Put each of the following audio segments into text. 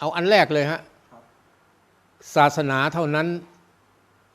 เอาอันแรกเลยฮะครับศาสนาเท่านั้น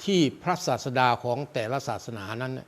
ที่พระศาสดาของแต่ละศาสนานั้นเนี่ย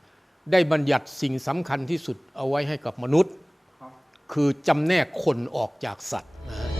ได้บัญญัติสิ่งสำคัญที่สุดเอาไว้ให้กับมนุษย์ครับคือจำแนกคนออกจากสัตว์นะฮะ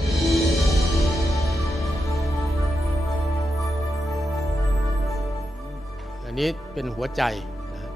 อันนี้เป็นหัวใจนะฮะ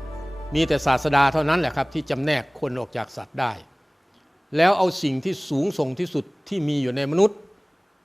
มีแต่ศาสดาเท่านั้นแหละครับ ที่จำแนกคนออกจากสัตว์ได้ แล้วเอาสิ่งที่สูงส่งที่สุดที่มีอยู่ในมนุษย์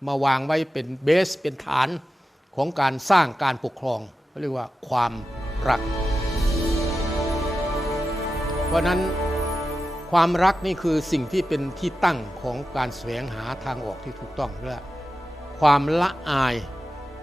มาวางไว้เป็นเบสเป็นฐานของการสร้างการปกครองเขาเรียกว่าความรัก เพราะนั้นความรักนี่คือสิ่งที่เป็นที่ตั้งของการแสวงหาทางออกที่ถูกต้องและความละอาย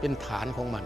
เป็นฐานของมัน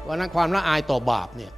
เพราะนั้นความละอายต่อบาปเนี่ย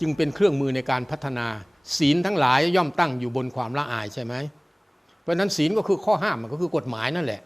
จึงเป็นเครื่องมือในการพัฒนาศีลทั้งหลายย่อมตั้งอยู่บนความละอายใช่ไหมเพราะนั้นศีลก็คือข้อห้ามมันก็คือกฎหมายนั่นแหละ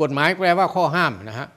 กฎหมายแปลว่าข้อห้ามนะฮะ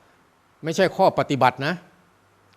ไม่ใช่ข้อปฏิบัตินะ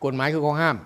กฎหมายคือข้อห้าม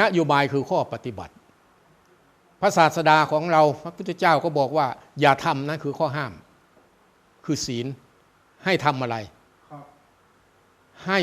นโยบายคือข้อปฏิบัติ พระศาสดาของเราพระพุทธเจ้าก็บอกว่า อย่าทำนะคือข้อห้าม คือศีลให้ทำอะไรครับให้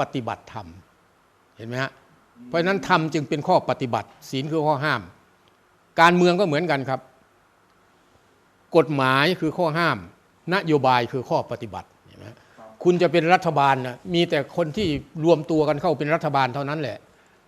ปฏิบัติธรรมเห็นไหมฮะเพราะฉะนั้นธรรมจึงเป็นข้อปฏิบัติ ศีลคือข้อห้าม การเมืองก็เหมือนกันครับ กฎหมายคือข้อห้าม นโยบายคือข้อปฏิบัติเห็นไหมฮะ คุณจะเป็นรัฐบาลนะมีแต่คนที่รวมตัวกันเข้าเป็นรัฐบาลเท่านั้นแหละ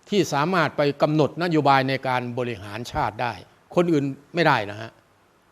ที่สามารถไปกำหนดนโยบายในการบริหารชาติได้ คนอื่นไม่ได้นะฮะ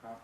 ครับ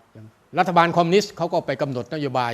รัฐบาลคอมมิวนิสต์เขาก็ไปกำหนดนโยบาย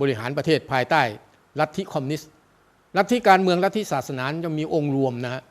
บริหารประเทศภายใต้ลัทธิคอมมิวนิสต์ลัทธิการเมืองลัทธิศาสนาจะมีองค์รวมนะฮะ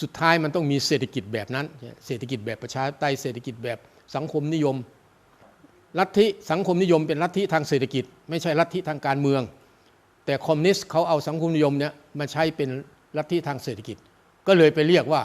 สุดท้ายมันต้องมีเศรษฐกิจแบบนั้น เศรษฐกิจแบบประชาธิปไตยเศรษฐกิจแบบสังคมนิยมลัทธิสังคมนิยมเป็นลัทธิทางเศรษฐกิจ ไม่ใช่ลัทธิทางการเมือง แต่คอมมิวนิสต์เขาเอาสังคมนิยมเนี่ยมาใช้เป็นลัทธิทางเศรษฐกิจ ก็เลยไปเรียกว่า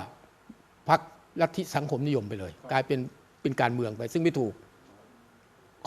พรรคลัทธิสังคมนิยมไปเลย กลายเป็นเป็นการเมืองไป ซึ่งไม่ถูก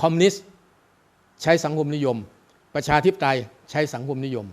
คอมมิวนิสต์ใช้สังคมนิยม ประชาธิปไตยใช้สังคมนิยม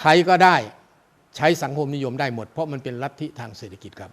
ใครก็ได้ใช้สังคมนิยมได้หมด เพราะมันเป็นลัทธิทางเศรษฐกิจครับ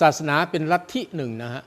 ศาสนาเป็นลัทธิหนึ่งนะฮะ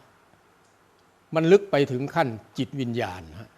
มันลึกไปถึงขั้นจิตวิญญาณฮะ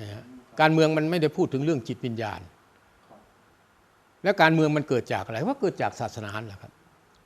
นะฮะ การเมืองมันไม่ได้พูดถึงเรื่องจิตวิญญาณ แล้วการเมืองมันเกิดจากอะไรว่าเกิดจากศาสนาแหละครับ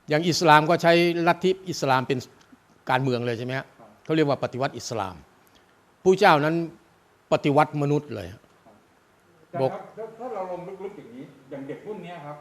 อย่างอิสลามก็ใช้ลัทธิอิสลามเป็นการเมืองเลยใช่ไหมฮะเขาเรียกว่าปฏิวัติอิสลาม ผู้เจ้านั้นปฏิวัติมนุษย์เลยแต่บอกครับถ้าถ้าเราลงลึกๆอย่างนี้ อย่างเด็กรุ่นเนี้ยครับ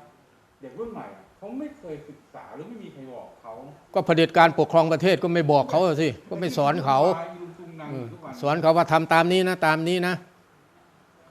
เด็กรุ่นใหม่อะเขาไม่เคยศึกษาหรือไม่มีใครบอกเขาก็เผด็จการปกครองประเทศก็ไม่บอกเขาอะสิก็ไม่สอนเขาอีลุงตุงนังอยู่ทุกวัน สอนเขาว่าทำตามนี้นะตามนี้นะ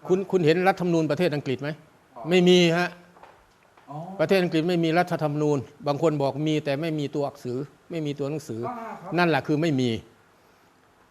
คุณคุณเห็นรัฐธรรมนูญประเทศอังกฤษไหมไม่มีฮะอ๋อประเทศอังกฤษไม่มีรัฐธรรมนูญ บางคนบอกมีแต่ไม่มีตัวอักษรไม่มีตัวหนังสืออ่าครับนั่นแหละคือไม่มี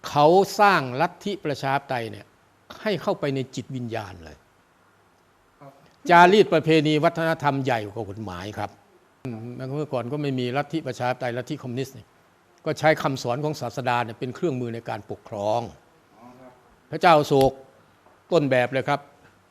เขาสร้างลัทธิประชาธิปไตยเนี่ยให้เข้าไปในจิตวิญญาณเลยครับจารีตประเพณีวัฒนธรรมใหญ่กว่ากฎหมายครับอืมเมื่อก่อนก็ไม่มีลัทธิประชาธิปไตยลัทธิคอมมิวนิสต์เนี่ยก็ใช้คำสอนของศาสดาเนี่ยเป็นเครื่องมือในการปกครองอ๋อครับพระเจ้าอโศก ต้นแบบเลยครับ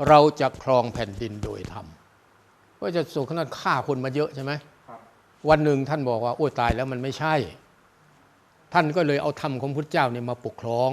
เราจะครองแผ่นดินโดยธรรมพระเจ้าอโศกขนาดฆ่าคนมาเยอะใช่ไหมครับวันหนึ่งท่านบอกว่าโอ้ยตายแล้วมันไม่ใช่ ท่านก็เลยเอาธรรมของพระเจ้าเนี่ยมาปกครอง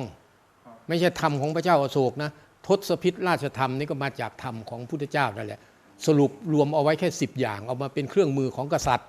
ไม่ใช่ธรรมของพระเจ้าอโศกนะทศพิษราชธรรมนี่ก็มาจากธรรมของพุทธเจ้านั่นแหละสรุปรวมเอาไว้แค่สิบอย่าง เอามาเป็นเครื่องมือของกษัตริย์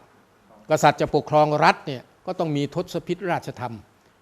กษัตริย์จะปกครองรัฐเนี่ยก็ต้องมีทศพิษราชธรรม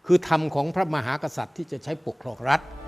คือธรรมของพระมหากษัตริย์ที่จะใช้ปกครองรัฐค